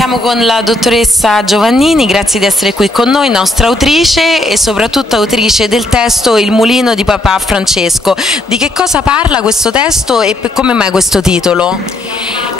Siamo con la dottoressa Giovannini, grazie di essere qui con noi, nostra autrice e soprattutto autrice del testo Il mulino di papà Francesco. Di che cosa parla questo testo e come mai questo titolo?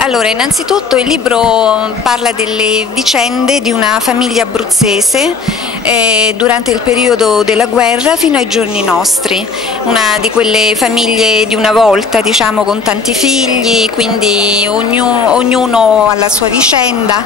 Allora, innanzitutto il libro parla delle vicende di una famiglia abruzzese eh, durante il periodo della guerra fino ai giorni nostri, una di quelle famiglie di una volta, diciamo, con tanti figli, quindi ognuno, ognuno ha la sua vicenda.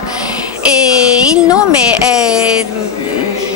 E il nome è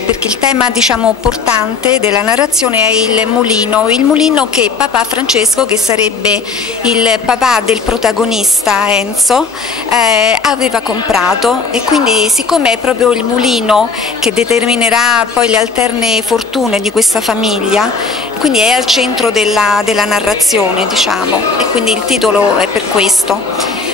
perché il tema diciamo, portante della narrazione è il mulino, il mulino che papà Francesco, che sarebbe il papà del protagonista Enzo, eh, aveva comprato e quindi siccome è proprio il mulino che determinerà poi le alterne fortune di questa famiglia, quindi è al centro della, della narrazione diciamo, e quindi il titolo è per questo.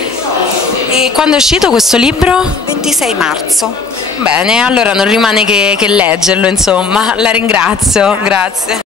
E quando è uscito questo libro? 26 marzo. Bene, allora non rimane che, che leggerlo, insomma. La ringrazio, grazie.